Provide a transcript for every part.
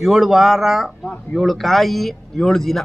ಏಳು ವಾರ ಏಳು ಕಾಯಿ ಏಳು ದಿನ.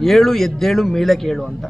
ಏಳು ಎದ್ದೇಳು ಮೇಲೆ ಕೇಳು ಅಂತ.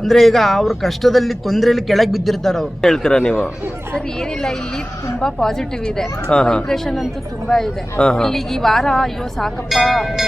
ಅಂದ್ರೆ ಈಗ ಅವ್ರ ಕಷ್ಟದಲ್ಲಿ ತೊಂದರೆಯಲ್ಲಿ ಕೆಳಗೆ ಬಿದ್ದಿರ್ತಾರ ಅವ್ರು. ಹೇಳ್ತೀರಾ ನೀವು? ಸರ್ ಏನಿಲ್ಲ ಇಲ್ಲಿ ತುಂಬಾ ಪಾಸಿಟಿವ್ ಇದೆ. ವೈಬ್ರೇಷನ್ ಅಂತೂ ತುಂಬಾ ಇದೆ. ಇಲ್ಲಿಗೆ ಈ ವಾರ ಅಯ್ಯೋ ಸಾಕಪ್ಪ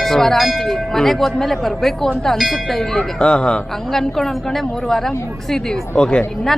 ಸ್ವರ ಅಂತೀವಿ. ಮನೆಗೆ ಹೋದ್ಮೇಲೆ ಬರ್ಬೇಕು ಅಂತ ಅನ್ಸುತ್ತೆ ಇಲ್ಲಿಗೆ. ಹಾ ಹಾ. ಹಂಗ ಅನ್ಕೊಂಡ್ ಅನ್ಕೊಂಡೆ ಮೂರ್ ವಾರ ಮುಗಿಸಿದೀವಿ. ಓಕೆ ಇನ್ನ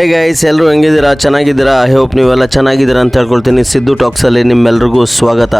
ಹೇ ಗೈಸ್ ಎಲ್ಲರೂ ಹೆಂಗಿದ್ದೀರಾ? ಚೆನ್ನಾಗಿದ್ದೀರಾ? ಐ ಹೋಪ್ ನೀವೆಲ್ಲ ಚೆನ್ನಾಗಿದ್ದೀರಾ ಅಂತ ಹೇಳ್ಕೊಳ್ತೀನಿ. ಸಿದ್ದು ಟಾಕ್ಸಲ್ಲಿ ನಿಮ್ಮೆಲ್ರಿಗೂ ಸ್ವಾಗತ.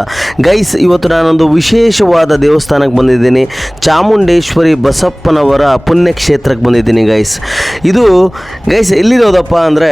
ಗೈಸ್ ಇವತ್ತು ನಾನೊಂದು ವಿಶೇಷವಾದ ದೇವಸ್ಥಾನಕ್ಕೆ ಬಂದಿದ್ದೀನಿ. ಚಾಮುಂಡೇಶ್ವರಿ ಬಸಪ್ಪನವರ ಪುಣ್ಯಕ್ಷೇತ್ರಕ್ಕೆ ಬಂದಿದ್ದೀನಿ ಗೈಸ್ ಇದು ಗೈಸ್ ಎಲ್ಲಿರೋದಪ್ಪ ಅಂದರೆ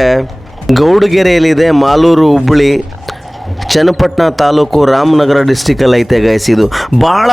ಗೌಡಗೆರೆಯಲ್ಲಿದೆ, ಮಾಲೂರು ಹುಬ್ಬಳ್ಳಿ, ಚನ್ನಪಟ್ಟಣ ತಾಲೂಕು ರಾಮನಗರ ಡಿಸ್ಟಿಕಲ್ಲಿ ಐತೆ ಗೈಸ್ ಇದು. ಭಾಳ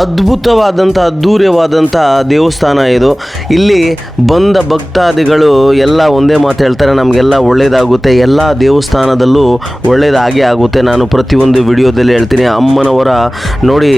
ಅದ್ಭುತವಾದಂಥ ಅದ್ಧೂರ್ಯವಾದಂಥ ದೇವಸ್ಥಾನ ಇದು. ಇಲ್ಲಿ ಬಂದ ಭಕ್ತಾದಿಗಳು ಎಲ್ಲ ಒಂದೇ ಮಾತು ಹೇಳ್ತಾರೆ, ನಮಗೆಲ್ಲ ಒಳ್ಳೆಯದಾಗುತ್ತೆ ಎಲ್ಲ ದೇವಸ್ಥಾನದಲ್ಲೂ ಒಳ್ಳೆಯದಾಗಿ ಆಗುತ್ತೆ. ನಾನು ಪ್ರತಿಯೊಂದು ವಿಡಿಯೋದಲ್ಲಿ ಹೇಳ್ತೀನಿ, ಅಮ್ಮನವರ ನೋಡಿ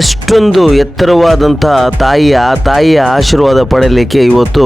ಎಷ್ಟೊಂದು ಎತ್ತರವಾದಂಥ ತಾಯಿಯ ತಾಯಿಯ ಆಶೀರ್ವಾದ ಪಡೆಯಲಿಕ್ಕೆ ಇವತ್ತು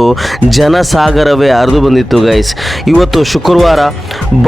ಜನಸಾಗರವೇ ಹರಿದು ಬಂದಿತ್ತು ಗೈಸ್ ಇವತ್ತು ಶುಕ್ರವಾರ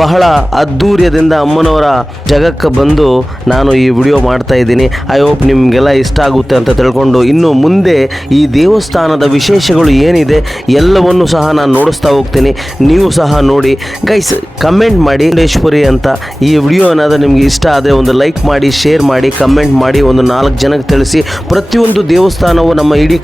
ಬಹಳ ಅದ್ಧೂರ್ಯದಿಂದ ಅಮ್ಮನವರ ಜಗಕ್ಕೆ ಬಂದು ನಾನು ಈ ವಿಡಿಯೋ ಮಾಡ್ತಾ ಇದ್ದೀನಿ. ಐ ಹೋಪ್ ನಿಮಗೆಲ್ಲ ಇಷ್ಟ ಆಗುತ್ತೆ ಅಂತ ತಿಳ್ಕೊಂಡು ಇನ್ನು ಮುಂದೆ ಈ ದೇವಸ್ಥಾನದ ವಿಶೇಷಗಳು ಏನಿದೆ ಎಲ್ಲವನ್ನು ಸಹ ನಾನು ನೋಡಿಸ್ತಾ ಹೋಗ್ತೀನಿ. ನೀವು ಸಹ ನೋಡಿ. ಗೈಸ್ ಕಮೆಂಟ್ ಮಾಡಿ. ಚಾಮುಂಡೇಶ್ವರಿ ಅಂತ ಈ ವಿಡಿಯೋ ಏನಾದರೂ ನಿಮಗೆ ಇಷ್ಟ ಆದರೆ ಒಂದು ಲೈಕ್ ಮಾಡಿ ಶೇರ್ ಮಾಡಿ ಕಮೆಂಟ್ ಮಾಡಿ, ಒಂದು ನಾಲ್ಕು ಜನಕ್ಕೆ ತಿಳಿಸಿ. ಪ್ರತಿಯೊಂದು ದೇವಸ್ಥಾನವು ನಮ್ಮ ಇಡೀ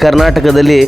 ಕರ್ನಾಟಕದಲ್ಲಿ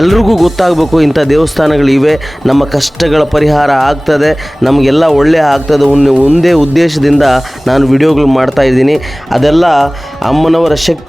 ಎಲ್ರಿಗೂ ಗೊತ್ತಾಗಬೇಕು ಇಂಥ ದೇವಸ್ಥಾನಗಳಿವೆ ನಮ್ಮ ಕಷ್ಟಗಳ ಪರಿಹಾರ ಆಗ್ತದೆ. ನಮಗೆಲ್ಲ ಒಳ್ಳೆ ಆಗ್ತದೆ. ಒಂದು ಒಂದೇ ಉದ್ದೇಶದಿಂದ ನಾನು ವಿಡಿಯೋಗಳು ಮಾಡ್ತಾ ಇದ್ದೀನಿ. ಅದೆಲ್ಲ ಅಮ್ಮನವರ ಶಕ್ತಿ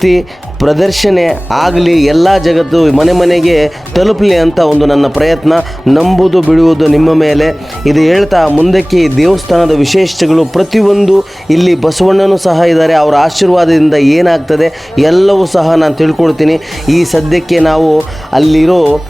ಪ್ರದರ್ಶನೆ ಆಗಲಿ ಎಲ್ಲ ಜಗತ್ತು ಮನೆ ಮನೆಗೆ ತಲುಪಲಿ ಅಂತ ಒಂದು ನನ್ನ ಪ್ರಯತ್ನ. ನಂಬುವುದು ಬಿಡುವುದು ನಿಮ್ಮ ಮೇಲೆ. ಇದು ಹೇಳ್ತಾ ಮುಂದಕ್ಕೆ ದೇವಸ್ಥಾನದ ವಿಶೇಷತೆಗಳು ಪ್ರತಿಯೊಂದು ಇಲ್ಲಿ ಬಸವಣ್ಣನೂ ಸಹ ಇದ್ದಾರೆ. ಅವರ ಆಶೀರ್ವಾದದಿಂದ ಏನಾಗ್ತದೆ ಎಲ್ಲವೂ ಸಹ ನಾನು ತಿಳ್ಕೊಳ್ತೀನಿ. ಈ ಸದ್ಯಕ್ಕೆ ನಾವು ಅಲ್ಲಿರೋ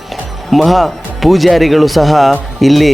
ಮಹಾ ಪೂಜಾರಿಗಳು ಸಹ ಇಲ್ಲಿ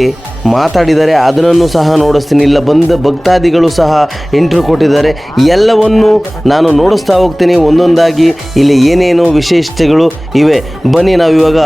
ಮಾತಾಡಿದರೆ ಅದನ್ನು ಸಹ ನೋಡಿಸ್ತೀನಿ. ಇಲ್ಲ ಬಂದ ಭಕ್ತಾದಿಗಳು ಸಹ ಇಂಟ್ರ್ಯೂ ಕೊಟ್ಟಿದ್ದಾರೆ. ಎಲ್ಲವನ್ನು ನಾನು ನೋಡಿಸ್ತಾ ಹೋಗ್ತೀನಿ. ಒಂದೊಂದಾಗಿ ಇಲ್ಲಿ ಏನೇನು ವಿಶೇಷತೆಗಳು ಇವೆ. ಬನ್ನಿ ನಾವು ಇವಾಗ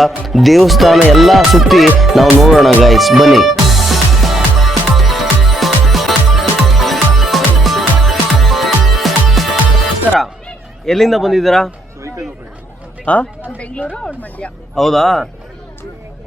ದೇವಸ್ಥಾನ ಎಲ್ಲ ಸುತ್ತಿ ನಾವು ನೋಡೋಣ ಗಾಯ್ಸ್ ಬನ್ನಿ. ಎಲ್ಲಿಂದ ಬಂದಿದ್ದೀರಾ? ಹೌದಾ?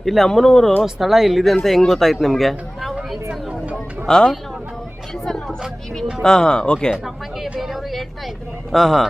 ಇಲ್ಲಿ ಅಮ್ಮನವರು ಸ್ಥಳ ಇಲ್ಲಿದೆ ಅಂತ ಹೆಂಗ್ ಗೊತ್ತಾಯ್ತು ನಿಮಗೆ? ಹಾ ಹಾ ಹಾ ಓಕೆ. ಹಾ ಹಾ.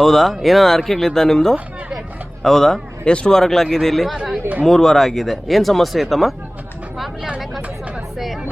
ಹೌದಾ? ಏನೋ ಅರ್ಕೆಗಳಿದ್ದ ನಿಮ್ಮದು ಹೌದಾ? ಎಷ್ಟು ವಾರಗಳಾಗಿದೆ ಇಲ್ಲಿ? ಮೂರು ವಾರ ಆಗಿದೆ. ಏನು ಸಮಸ್ಯೆ ಐತಮ್ಮ?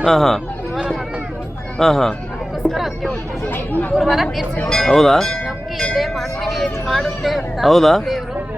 ಹಾಂ ಹಾಂ. ಹಾಂ ಹಾಂ. ಹೌದಾ? ಹೌದಾ?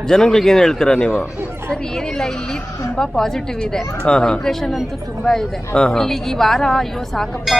ಜನಗಳಿಗೆ ಏನು ಹೇಳ್ತೀರಾ ನೀವು? ಸರ್ ಏನಿಲ್ಲ ಇಲ್ಲಿ ತುಂಬಾ ಪಾಸಿಟಿವ್ ಇದೆ. ಹಾ, ಹಾ. ವೈಬ್ರೇಷನ್ ಅಂತೂ ತುಂಬಾ ಇದೆ. ಹಾ, ಹಾ. ಇಲ್ಲಿಗೆ ಈ ವಾರ ಅಯ್ಯೋ ಸಾಕಪ್ಪ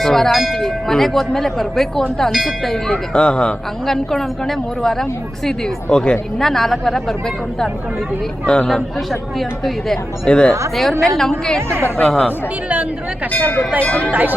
ಸ್ವರ ಅಂತೀವಿ. ಮನೆಗೆ ಹೋದ್ಮೇಲೆ ಬರ್ಬೇಕು ಅಂತ ಅನ್ಸುತ್ತೆ ಇಲ್ಲಿಗೆ. ಹಾಂ ಹಾಂ. ಹಂಗ ಅನ್ಕೊಂಡ್ ಅನ್ಕೊಂಡೆ ಮೂರ್ ವಾರ ಮುಗಿಸಿದೀವಿ. ಓಕೆ. ಇನ್ನ ನಾಲ್ಕು ವಾರ ಬರ್ಬೇಕು ಅಂತ ಅನ್ಕೊಂಡಿದೀವಿ. ಹಾ, ಹಾ. ಇಲ್ಲಂತೂ ಶಕ್ತಿ ಅಂತೂ ಇದೆ. ಇದೆ. ದೇವ್ರ ಮೇಲೆ ನಂಬಿಕೆ ಇಟ್ಟು ಹಾಂ ಬರ್ಬೇಕು. ಹಾಂ. ಇಲ್ಲ ಅಂದ್ರೂ ಕಷ್ಟ ಗೊತ್ತಾಯ್ತು ತಾಯಿ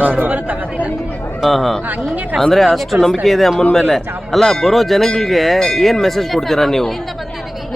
ತಗೋದಿಲ್ಲ ಹಾಂ. ಹಾಂ ಹಂಗೆ ಅಂದ್ರೆ ಅಷ್ಟು ನಂಬಿಕೆ ಇದೆ ಅಮ್ಮನ ಮೇಲೆ. ಅಲ್ಲ ಬರೋ ಜನಗಳಿಗೆ ಏನ್ ಮೆಸೇಜ್ ಕೊಡ್ತೀರಾ ನೀವು?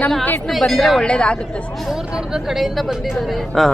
ನಂಬಿಕೆ ಇಟ್ಟು ಬಂದ್ರೆ ಒಳ್ಳೇದಾಗುತ್ತೆ ದೂರ ದೂರದ ಕಡೆಯಿಂದ ಬಂದಿದ್ದಾರೆ. ಹಾ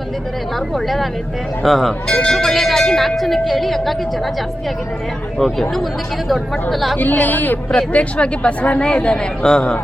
ಬಂದಿದ್ದಾರೆ ಎಲ್ಲರಿಗೂ ಒಳ್ಳೇದಾಗೈತೆ. ಹಾ ಹಾ. ಒಬ್ರು ಒಳ್ಳೇದಾಗಿ ನಾಲ್ಕು ಜನಕ್ಕೆ ಹೇಳಿ ಹಂಗಾಗಿ ಜನ ಜಾಸ್ತಿ ಆಗಿದ್ದಾರೆ. ಓಕೆ. ಇನ್ನು ಮುಂದಕ್ಕೆ ಇದು ದೊಡ್ಡ ಮಟ್ಟದಲ್ಲಿ ಆಗುತ್ತೆ. ಇಲ್ಲಿ ಪ್ರತ್ಯಕ್ಷವಾಗಿ ಬಸವನೇ ಇದ್ದಾನೆ. ಹಾ ಹಾ.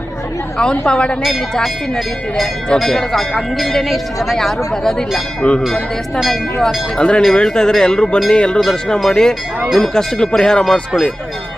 ಅವನ್ ಪವಾಡನೇ ಇಲ್ಲಿ ಜಾಸ್ತಿ ನಡೀತಿದೆ ಜನಗಳಿಗೆ ಹಂಗಿಲ್ದೇನೆ ಇಷ್ಟು ಜನ ಯಾರು ಬರೋದಿಲ್ಲ. ಹ್ಮ್ ಹ್ಮ್. ಒಂದ್ ದೇವಸ್ಥಾನ ಇಂಪ್ರೂವ್ ಆಗ್ಬೇಕು. ಅಂದ್ರೆ ನೀವು ಹೇಳ್ತಾ ಇದ್ರೆ ಎಲ್ಲರೂ ಬನ್ನಿ ಎಲ್ಲರೂ ದರ್ಶನ ಮಾಡಿ ನಿಮ್ಮ ಕಷ್ಟಗಳು ಪರಿಹಾರ ಮಾಡಿಸ್ಕೊಳ್ಳಿ.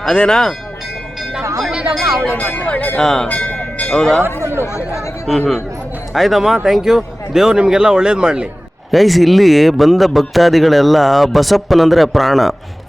ಅದೇನಾ? ಹಾ. ಹೌದಾ? ಹ್ಮ್ ಹ್ಞೂ ಆಯ್ತಮ್ಮ ಥ್ಯಾಂಕ್ ಯು ದೇವ್ರು ನಿಮಗೆಲ್ಲ ಒಳ್ಳೇದು ಮಾಡಲಿ. ಗೈಸ್ ಇಲ್ಲಿ ಬಂದ ಭಕ್ತಾದಿಗಳೆಲ್ಲ ಬಸಪ್ಪನಂದ್ರೆ ಪ್ರಾಣ.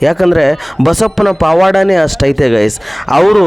ಯಾಕಂದರೆ ಬಸಪ್ಪನ ಪಾವಾಡನೇ ಅಷ್ಟೈತೆ ಗೈಸ್ ಅವರು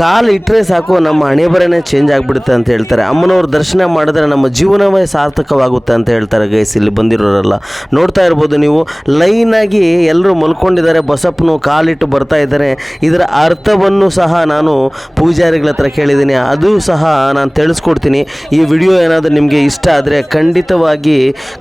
ಕಾಲು ಇಟ್ಟರೆ ಸಾಕು, ನಮ್ಮ ಹಣೆ ಬರನೇ ಚೇಂಜ್ ಆಗಿಬಿಡುತ್ತೆ ಅಂತ ಹೇಳ್ತಾರೆ. ಅಮ್ಮನವ್ರ ದರ್ಶನ ಮಾಡಿದ್ರೆ ನಮ್ಮ ಜೀವನವೇ ಸಾರ್ಥಕವಾಗುತ್ತೆ ಅಂತ ಹೇಳ್ತಾರೆ ಗೈಸ್ ಇಲ್ಲಿ ಬಂದಿರೋರೆಲ್ಲ. ನೋಡ್ತಾ ಇರ್ಬೋದು ನೀವು ಲೈನಾಗಿ ಎಲ್ಲರೂ ಮಲ್ಕೊಂಡಿದ್ದಾರೆ, ಬಸಪ್ಪನು ಕಾಲಿಟ್ಟು ಬರ್ತಾ ಇದ್ದಾರೆ. ಇದರ ಅರ್ಥವನ್ನು ಸಹ ನಾನು ಪೂಜಾರಿಗಳ ಹತ್ರ ಕೇಳಿದ್ದೀನಿ. ಅದು ಸಹ ನಾನು ತಿಳಿಸ್ಕೊಡ್ತೀನಿ. ಈ ವಿಡಿಯೋ ಏನಾದರೂ ನಿಮಗೆ ಇಷ್ಟ ಆದರೆ ಖಂಡಿತವಾಗಿ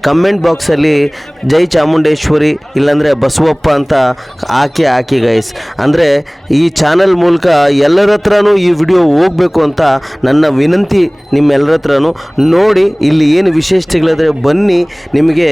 ಕಮೆಂಟ್ ಬಾಕ್ಸಲ್ಲಿ ಜೈ ಚಾಮುಂಡೇಶ್ವರಿ, ಇಲ್ಲಾಂದರೆ ಬಸವಪ್ಪ ಅಂತ ಹಾಕಿ ಹಾಕಿ ಗೈಸ್ ಅಂದರೆ ಈ ಚಾನಲ್ ಮೂಲಕ ಎಲ್ಲರ ಹತ್ರನೂ ಈ ವಿಡಿಯೋ ಹೋಗಬೇಕು ಅಂತ ನನ್ನ ವಿನಂತಿ ನಿಮ್ಮೆಲ್ಲರ ಹತ್ರನೂ ನೋಡಿ, ಇಲ್ಲಿ ಏನು ವಿಶೇಷತೆಗಳಿದ್ರೆ ಬನ್ನಿ, ನಿಮಗೆ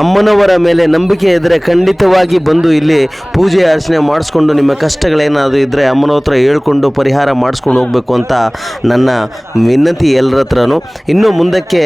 ಅಮ್ಮನವರ ಮೇಲೆ ನಂಬಿಕೆ ಇದ್ದರೆ ಖಂಡಿತವಾಗಿ ಬಂದು ಇಲ್ಲಿ ಪೂಜೆ ಅರ್ಚನೆ ಮಾಡಿಸ್ಕೊಂಡು ನಿಮ್ಮ ಕಷ್ಟಗಳೇನಾದರೂ ಇದ್ದರೆ ಅಮ್ಮನ ಹತ್ರ ಹೇಳ್ಕೊಂಡು ಪರಿಹಾರ ಮಾಡಿಸ್ಕೊಂಡು ಹೋಗಬೇಕು ಅಂತ ನನ್ನ ವಿನಂತಿ ಎಲ್ಲರ ಹತ್ರನೂ ಇನ್ನು ಮುಂದಕ್ಕೆ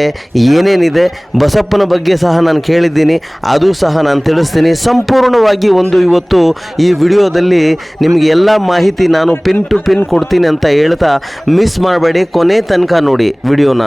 ಏನೇನಿದೆ, ಬಸಪ್ಪನ ಬಗ್ಗೆ ಸಹ ನಾನು ಕೇಳಿದ್ದೀನಿ, ಅದು ಸಹ ನಾನು ತಿಳಿಸ್ತೀನಿ. ಸಂಪೂರ್ಣವಾಗಿ ಒಂದು ಇವತ್ತು ಈ ವಿಡಿಯೋದಲ್ಲಿ ನಿಮಗೆ ಎಲ್ಲ ಮಾಹಿತಿ ನಾನು ಪಿನ್ ಟು ಪಿನ್ ಕೊಡ್ತೀನಿ. ಅಂತ ಹೇಳ್ತಾ ಮಿಸ್ ಮಾಡಬೇಡಿ ಕೊನೆ ತನಕ ನೋಡಿ ವಿಡಿಯೋನ.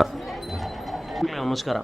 ನಮಸ್ಕಾರ.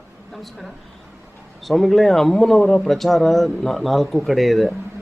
ಸ್ವಾಮಿಗಳೇ ಅಮ್ಮನವರ ಪ್ರಚಾರ ನಾ- ನಾಲ್ಕು ಕಡೆ ಇದೆ.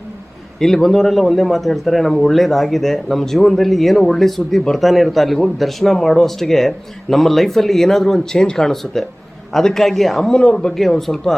ಇಲ್ಲಿ ಬಂದವರೆಲ್ಲ ಒಂದೇ ಮಾತು ಹೇಳ್ತಾರೆ ನಮ್ಗೆ ಒಳ್ಳೇದಾಗಿದೆ ನಮ್ಮ ಜೀವನದಲ್ಲಿ ಏನೋ ಒಳ್ಳೆ ಸುದ್ದಿ ಬರ್ತಾನೆ ಇರುತ್ತೆ ಅಲ್ಲಿಗೆ ಹೋಗಿ ದರ್ಶನ ಮಾಡೋ ಅಷ್ಟಿಗೆ ನಮ್ಮ ಲೈಫಲ್ಲಿ ಏನಾದರೂ ಒಂದು ಚೇಂಜ್ ಕಾಣಿಸುತ್ತೆ. ಅದಕ್ಕಾಗಿ ಅಮ್ಮನವ್ರ ಬಗ್ಗೆ ಒಂದು ಸ್ವಲ್ಪ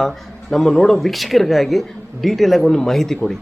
ನಮ್ಮ ನೋಡೋ ವೀಕ್ಷಕರಿಗಾಗಿ ಡೀಟೇಲಾಗಿ ಒಂದು ಮಾಹಿತಿ ಕೊಡಿ.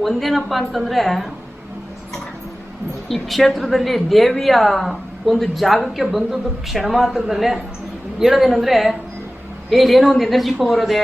ಒಂದೇನಪ್ಪ ಅಂತಂದ್ರೆ ಈ ಕ್ಷೇತ್ರದಲ್ಲಿ ದೇವಿಯ ಒಂದು ಜಾಗಕ್ಕೆ ಬಂದದ್ದು ಕ್ಷಣ ಮಾತ್ರದಲ್ಲೇ ಹೇಳೋದೇನೆಂದರೆ, ಏ, ಇಲ್ಲೇನೋ ಒಂದು ಎನರ್ಜಿ ಪವರ್ ಇದೆ.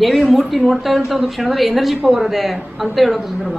ದೇವಿ ಮೂರ್ತಿ ನೋಡ್ತಾ ಇರೋಂಥ ಒಂದು ಕ್ಷಣದಲ್ಲಿ ಎನರ್ಜಿ ಪವರ್ ಇದೆ ಅಂತ ಹೇಳೋದು ಸಂದರ್ಭ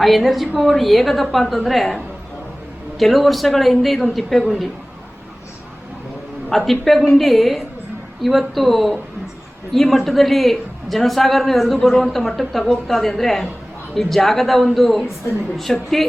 ಆ ಎನರ್ಜಿ ಪವರ್ ಹೇಗದಪ್ಪ ಅಂತಂದ್ರೆ, ಕೆಲವು ವರ್ಷಗಳ ಹಿಂದೆ ಇದೊಂದು ತಿಪ್ಪೆಗುಂಡಿ. ಆ ತಿಪ್ಪೆಗುಂಡಿ ಇವತ್ತು ಈ ಮಟ್ಟದಲ್ಲಿ ಜನಸಾಗರನ ಎರೆದು ಬರುವಂಥ ಮಟ್ಟಕ್ಕೆ ತಗೋಗ್ತಾ ಇದೆ ಅಂದರೆ, ಈ ಜಾಗದ ಒಂದು ಶಕ್ತಿ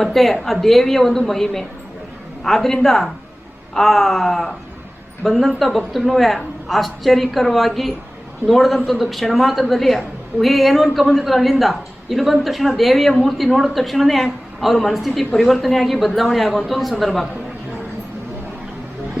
ಮತ್ತು ಆ ದೇವಿಯ ಒಂದು ಮಹಿಮೆ. ಆದ್ದರಿಂದ ಆ ಬಂದಂಥ ಭಕ್ತರು ಆಶ್ಚರ್ಯಕರವಾಗಿ ನೋಡಿದಂಥ ಒಂದು ಕ್ಷಣ ಮಾತ್ರದಲ್ಲಿ ಊಹೆ ಏನು ಅನ್ಕೊಂಬಂದಿದ್ರು ಅಲ್ಲಿಂದ. ಇಲ್ಲಿ ಬಂದ ತಕ್ಷಣ ದೇವಿಯ ಮೂರ್ತಿ ನೋಡಿದ ತಕ್ಷಣವೇ ಅವ್ರ ಮನಸ್ಥಿತಿ ಪರಿವರ್ತನೆಯಾಗಿ ಬದಲಾವಣೆ ಆಗುವಂಥ ಒಂದು ಸಂದರ್ಭ ಆಗ್ತದೆ.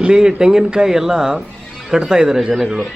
ಇಲ್ಲಿ ತೆಂಗಿನಕಾಯಿ ಎಲ್ಲ ಕಟ್ತಾ ಇದ್ದಾರೆ ಜನಗಳು.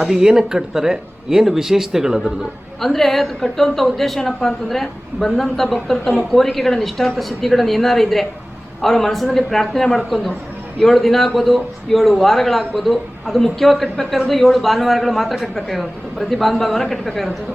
ಅದು ಏನಕ್ಕೆ ಕಟ್ತಾರೆ? ಏನು ವಿಶೇಷತೆಗಳು ಅದರದ್ದು? ಅಂದ್ರೆ ಅದು ಕಟ್ಟುವಂತ ಉದ್ದೇಶ ಏನಪ್ಪಾ ಅಂತಂದ್ರೆ ಬಂದಂತ ಭಕ್ತರು ತಮ್ಮ ಕೋರಿಕೆಗಳನ್ನ ಇಷ್ಟಾರ್ಥ ಸಿದ್ಧಿಗಳನ್ನ ಏನಾರು ಇದ್ರೆ ಅವರ ಮನಸ್ಸಿನಲ್ಲಿ ಪ್ರಾರ್ಥನೆ ಮಾಡ್ಕೊಂಡು ಏಳು ದಿನ ಆಗ್ಬೋದು ಏಳು ವಾರಗಳಾಗ್ಬೋದು ಅದು ಮುಖ್ಯವಾಗಿ ಕಟ್ಟಬೇಕಾಗಿರೋದು ಏಳು ಭಾನುವಾರಗಳು ಮಾತ್ರ ಕಟ್ಬೇಕಾಗಿರುವಂಥದ್ದು ಪ್ರತಿ ಭಾನು ಭಾನುವಾರ ಕಟ್ಬೇಕಾಗಿರುವಂಥದ್ದು.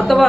ಅಥವಾ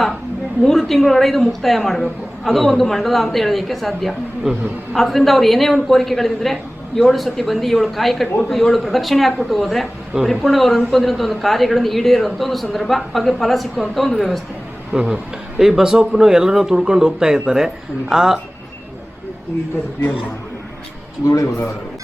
ಮೂರು ತಿಂಗಳೊಳಗೆ ಇದು ಮುಕ್ತಾಯ ಮಾಡಬೇಕು. ಅದು ಒಂದು ಮಂಡಲ ಅಂತ ಹೇಳೋದಕ್ಕೆ ಸಾಧ್ಯ. ಆದ್ರಿಂದ ಅವ್ರು ಏನೇ ಒಂದು ಕೋರಿಕೆಗಳಿದ್ರೆ ಏಳು ಸತಿ ಬಂದು ಏಳು ಕಾಯಿ ಕಟ್ಬಿಟ್ಟು ಏಳು ಪ್ರದಕ್ಷಿಣೆ ಹಾಕ್ಬಿಟ್ಟು ಹೋದ್ರೆ ಪರಿಪೂರ್ಣ ಅವ್ರು ಅನ್ಕೊಂಡಿರೋ ಒಂದು ಕಾರ್ಯಗಳನ್ನು ಈಡೇರುವಂತ ಒಂದು ಸಂದರ್ಭ ಹಾಗೆ ಫಲ ಸಿಕ್ಕುವಂತ ಒಂದು ವ್ಯವಸ್ಥೆ. ಈ ಬಸವಪ್ಪನು ಎಲ್ಲರೂ ತುಳ್ಕೊಂಡು ಹೋಗ್ತಾ ಇರ್ತಾರೆ ಆ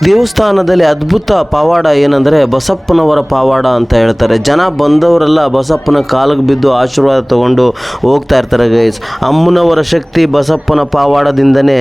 ದೇವಸ್ಥಾನದಲ್ಲಿ ಅದ್ಭುತ ಪಾವಾಡ ಏನಂದರೆ ಬಸಪ್ಪನವರ ಪಾವಾಡ ಅಂತ ಹೇಳ್ತಾರೆ. ಜನ ಬಂದವರೆಲ್ಲ ಬಸಪ್ಪನ ಕಾಲಿಗೆ ಬಿದ್ದು ಆಶೀರ್ವಾದ ತಗೊಂಡು ಹೋಗ್ತಾ ಇರ್ತಾರೆ ಗೈಸ್ ಅಮ್ಮನವರ ಶಕ್ತಿ ಬಸಪ್ಪನ ಪವಾಡದಿಂದನೇ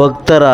ಭಕ್ತರ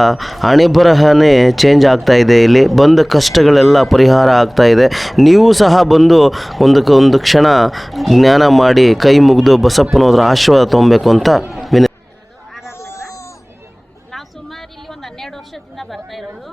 ಹಣೆಬರಹನೇ ಚೇಂಜ್ ಆಗ್ತಾ ಇದೆ ಇಲ್ಲಿ. ಬಂದ ಕಷ್ಟಗಳೆಲ್ಲ ಪರಿಹಾರ ಆಗ್ತಾ ಇದೆ. ನೀವು ಸಹ ಬಂದು ಒಂದು ಒಂದು ಕ್ಷಣ ಜ್ಞಾನ ಮಾಡಿ ಕೈ ಮುಗಿದು ಬಸಪ್ಪನವರ ಆಶೀರ್ವಾದ ತೊಗೊಬೇಕು ಅಂತ ವಿನ ನಾವು ಸುಮಾರು ಇಲ್ಲಿ ಒಂದು ಹನ್ನೆರಡು ವರ್ಷದಿಂದ ಬರ್ತಾ ಇರೋದು.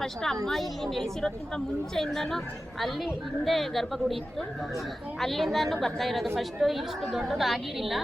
ಫಸ್ಟ್ ಅಮ್ಮ ಇಲ್ಲಿ ನೆಲೆಸಿರೋದ್ಕಿಂತ ಮುಂಚೆಯಿಂದನೂ ಅಲ್ಲಿ ಹಿಂದೆ ಗರ್ಭಗುಡಿ ಇತ್ತು. ಅಲ್ಲಿಂದನೂ ಬರ್ತಾ ಇರೋದು. ಫಸ್ಟು ಇಷ್ಟು ದೊಡ್ಡದು ಆಗಿರಲಿಲ್ಲ.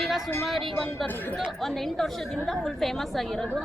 ಈಗ ಸುಮಾರು ಈಗ ಒಂದು ಒಂದು ಎಂಟು ವರ್ಷದಿಂದ ಫುಲ್ ಫೇಮಸ್ ಆಗಿರೋದು.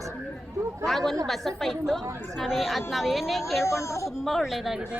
ಆಗ ಒಂದು ಬಸಪ್ಪ ಇತ್ತು. ನಾವೇ, ಅದು ನಾವೇನೇ ಕೇಳ್ಕೊಂಡ್ರು ತುಂಬ ಒಳ್ಳೆಯದಾಗಿದೆ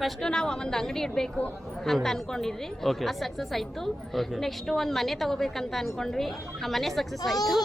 ಫಸ್ಟು ನಾವು ಒಂದು ಅಂಗಡಿ ಇಡಬೇಕು ಅಂತ ಅನ್ಕೊಂಡಿದ್ವಿ. ಆ ಸಕ್ಸಸ್ ಆಯ್ತು. ನೆಕ್ಸ್ಟ್ ಒಂದು ಮನೆ ತಗೋಬೇಕಂತ ಅನ್ಕೊಂಡ್ವಿ. ಆ ಮನೆ ಸಕ್ಸಸ್ ಆಯ್ತು.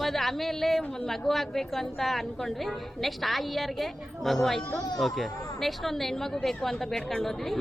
ಮತ್ತೆ ಆಮೇಲೆ ಒಂದು ಮಗು ಆಗ್ಬೇಕು ಅಂತ ಅನ್ಕೊಂಡ್ವಿ. ನೆಕ್ಸ್ಟ್ ಆ ಇಯರ್ಗೆ ಮಗು ಆಯ್ತು. ಓಕೆ ನೆಕ್ಸ್ಟ್ ಒಂದು ಹೆಣ್ಮಗು ಬೇಕು ಅಂತ ಬೇಡ್ಕೊಂಡು ಹೋದ್ವಿ.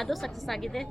ಅದು ಸಕ್ಸಸ್ ಆಗಿದೆ.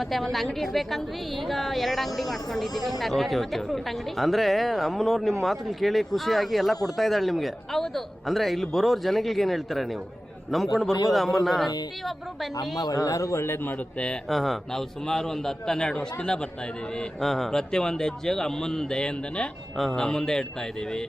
ಮತ್ತೆ ಒಂದು ಅಂಗಡಿ ಇಡ್ಬೇಕಂದ್ವಿ. ಈಗ ಎರಡು ಅಂಗಡಿ ಮಾಡ್ಕೊಂಡಿದೀವಿ ತರಕಾರಿ ಮತ್ತೆ ಫ್ರೂಟ್ ಅಂಗಡಿ. ಅಂದ್ರೆ ಅಮ್ಮನವ್ರು ನಿಮ್ಮ ಮಾತನ್ನ ಕೇಳಿ ಖುಷಿಯಾಗಿ ಎಲ್ಲ ಕೊಡ್ತಾ ಇದ್ದಾಳೆ ನಿಮ್ಗೆ. ಹೌದು. ಅಂದ್ರೆ ಇಲ್ಲಿ ಬರೋರ್ ಜನಗಳಿಗೆ ಏನ್ ಹೇಳ್ತಾರೆ ನೀವು? ನಂಬ್ಕೊಂಡು ಬರ್ಬೋದಾ ಅಮ್ಮನ್ನ. ಪ್ರತಿಯೊಬ್ರು ಬನ್ನಿ. ಅಮ್ಮ ಎಲ್ಲರಿಗೂ ಒಳ್ಳೇದ್ ಮಾಡುತ್ತೆ. ಹಾ ಹಾ. ನಾವು ಸುಮಾರು ಒಂದ್ ಹತ್ತು ಹನ್ನೆರಡು ವರ್ಷದಿಂದ ಬರ್ತಾ ಇದೀವಿ ಹಾ ಹಾ. ಪ್ರತಿ ಒಂದ್ ಹೆಜ್ಜೆಗೂ ಅಮ್ಮನ ದಯೆಯಿಂದನೇ ಹಾ, ಹಾ. ನಮ್ಮ ಮುಂದೆ ಇಡ್ತಾ ಇದೀವಿ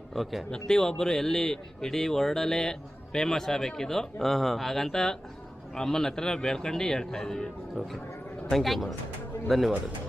ಪ್ರತಿ ಒಬ್ರು ಎಲ್ಲಿ ಇಡೀ ವರ್ಲ್ಡಲ್ಲೇ ಫೇಮಸ್ ಆಗ್ಬೇಕಿದು ಹಾ ಹಾ. ಹಾಗಂತ ಅಮ್ಮನ ಹತ್ರ ಬೇಡ್ಕೊಂಡು ಹೇಳ್ತಾ ಇದೀವಿ ಓಕೆ. ಥ್ಯಾಂಕ್ ಯು ಮೇಡಮ್ ಧನ್ಯವಾದಗಳು.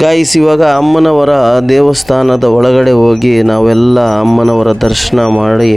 ಗಾಯ್ಸ್ ಇವಾಗ ಅಮ್ಮನವರ ದೇವಸ್ಥಾನದ ಒಳಗಡೆ ಹೋಗಿ ನಾವೆಲ್ಲ ಅಮ್ಮನವರ ದರ್ಶನ ಮಾಡಿ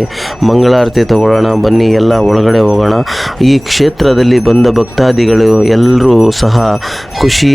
ಮಂಗಳಾರತಿ ತಗೊಳ್ಳೋಣ. ಬನ್ನಿ, ಎಲ್ಲ ಒಳಗಡೆ ಹೋಗೋಣ. ಈ ಕ್ಷೇತ್ರದಲ್ಲಿ ಬಂದ ಭಕ್ತಾದಿಗಳು ಎಲ್ಲರೂ ಸಹ ಖುಷಿ,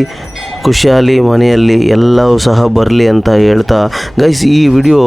ಖುಷಿಯಾಲಿ ಮನೆಯಲ್ಲಿ ಎಲ್ಲವೂ ಸಹ ಬರಲಿ ಅಂತ ಹೇಳ್ತಾ. ಗೈಸ್ ಈ ವಿಡಿಯೋ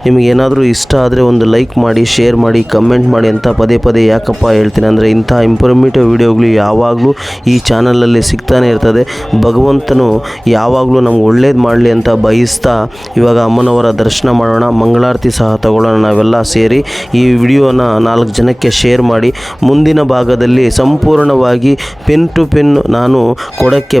ನಿಮಗೇನಾದರೂ ಇಷ್ಟ ಆದರೆ ಒಂದು ಲೈಕ್ ಮಾಡಿ ಶೇರ್ ಮಾಡಿ ಕಮೆಂಟ್ ಮಾಡಿ ಅಂತ ಪದೇ ಪದೇ ಯಾಕಪ್ಪ ಹೇಳ್ತೀನಿ ಅಂದರೆ ಇಂಥ ಇಂಪ್ರೂವ್ಮೆಂಟಿವ್ ವಿಡಿಯೋಗಳು ಯಾವಾಗಲೂ ಈ ಚಾನಲಲ್ಲಿ ಸಿಗ್ತಾನೆ ಇರ್ತದೆ. ಭಗವಂತನು ಯಾವಾಗಲೂ ನಮ್ಗೆ ಒಳ್ಳೇದು ಮಾಡಲಿ ಅಂತ ಬಯಸ್ತಾ ಇವಾಗ ಅಮ್ಮನವರ ದರ್ಶನ ಮಾಡೋಣ, ಮಂಗಳಾರತಿ ಸಹ ತಗೊಳ್ಳೋಣ ನಾವೆಲ್ಲ ಸೇರಿ ಈ ವಿಡಿಯೋನ ನಾಲ್ಕು ಜನಕ್ಕೆ ಶೇರ್ ಮಾಡಿ, ಮುಂದಿನ ಭಾಗದಲ್ಲಿ ಸಂಪೂರ್ಣವಾಗಿ ಪಿನ್ ಟು ಪಿನ್ ನಾನು ಕೊಡೋಕ್ಕೆ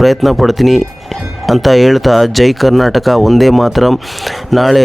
ಪ್ರಯತ್ನ ಪಡ್ತೀನಿ ಅಂತ ಹೇಳ್ತಾ ಜೈ ಕರ್ನಾಟಕ, ಒಂದೇ ಮಾತ್ರ. ನಾಳೆ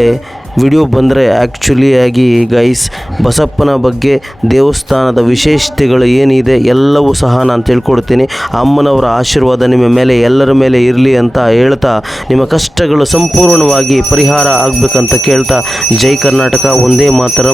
ವಿಡಿಯೋ ಬಂದರೆ ಆ್ಯಕ್ಚುಲಿಯಾಗಿ ಗೈಸ್ ಬಸಪ್ಪನ ಬಗ್ಗೆ ದೇವಸ್ಥಾನದ ವಿಶೇಷತೆಗಳು ಏನಿದೆ ಎಲ್ಲವೂ ಸಹ ನಾನು ತಿಳ್ಕೊಡ್ತೀನಿ. ಅಮ್ಮನವರ ಆಶೀರ್ವಾದ ನಿಮ್ಮ ಮೇಲೆ, ಎಲ್ಲರ ಮೇಲೆ ಇರಲಿ ಅಂತ ಹೇಳ್ತಾ, ನಿಮ್ಮ ಕಷ್ಟಗಳು ಸಂಪೂರ್ಣವಾಗಿ ಪರಿಹಾರ ಆಗಬೇಕಂತ ಕೇಳ್ತಾ, ಜೈ ಕರ್ನಾಟಕ, ಒಂದೇ ಮಾತ್ರ,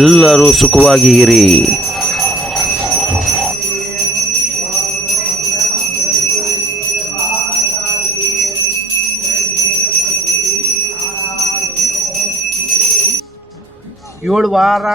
ಎಲ್ಲರೂ ಸುಖವಾಗಿ ಇರಿ. ಏಳು ವಾರ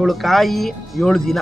ಏಳು ಕಾಯಿ ಏಳು ದಿನ.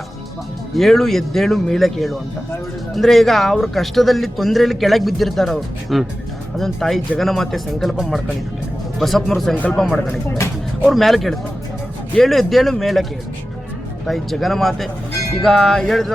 ಏಳು ಎದ್ದೇಳು ಮೇಲೆ ಕೇಳು ಅಂತ. ಅಂದರೆ ಈಗ ಅವ್ರ ಕಷ್ಟದಲ್ಲಿ ತೊಂದರೆಯಲ್ಲಿ ಕೆಳಗೆ ಬಿದ್ದಿರ್ತಾರೆ ಅವರು. ಅದೊಂದು ತಾಯಿ ಜಗನ್ಮಾತೆ ಸಂಕಲ್ಪ ಮಾಡ್ಕೊಂಡಿರ್ತಾರೆ ಬಸಪ್ಪನವ್ರು ಸಂಕಲ್ಪ ಮಾಡ್ಕೊಂಡಿರ್ತಾರೆ ಅವ್ರು ಮೇಲೆ ಕೇಳ್ತಾರೆ ಏಳು ಎದ್ದೇಳು ಮೇಲೆ ಕೇಳು. ತಾಯಿ ಜಗನ್ಮಾತೆ ಈಗ ಹೇಳಿದ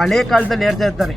ಹಳೆ ಕಾಲದಲ್ಲಿ ಹೇಳ್ತಾ ಇರ್ತಾರೆ.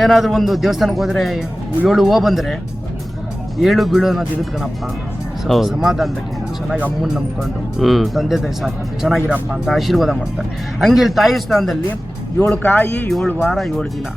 ಏನಾದರೂ ಒಂದು ದೇವಸ್ಥಾನಕ್ಕೆ ಹೋದರೆ ಏಳು ಹೋ ಬಂದರೆ ಏಳು ಬೀಳು ಅನ್ನೋದು ಇರುತ್ತೆ ಕಣಪ್ಪ. ಸ್ವಲ್ಪ ಹೌದು. ಸಮಾಧಾನದಲ್ಲಿ ಚೆನ್ನಾಗಿ ಅಮ್ಮನ ನಂಬ್ಕೊಂಡು ತಂದೆ ತಾಯಿ ಸಾಕು ಚೆನ್ನಾಗಿರಪ್ಪ ಅಂತ ಆಶೀರ್ವಾದ ಮಾಡ್ತಾರೆ. ಹಂಗೆ ಇಲ್ಲಿ ತಾಯಿ ಸ್ಥಾನದಲ್ಲಿ ಏಳು ಕಾಯಿ ಏಳು ವಾರ ಏಳು ದಿನ.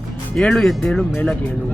ಏಳು ಎದ್ದೇಳು ಮೇಲಕ್ಕೆ ಏಳು.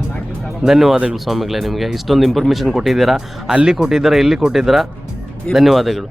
ಧನ್ಯವಾದಗಳು ಸ್ವಾಮಿಗಳೇ ನಿಮಗೆ. ಇಷ್ಟೊಂದು ಇನ್ಫಾರ್ಮೇಷನ್ ಕೊಟ್ಟಿದ್ದೀರಾ? ಅಲ್ಲಿ ಕೊಟ್ಟಿದ್ದೀರಾ ಇಲ್ಲಿ ಕೊಟ್ಟಿದ್ದೀರಾ? ಧನ್ಯವಾದಗಳು.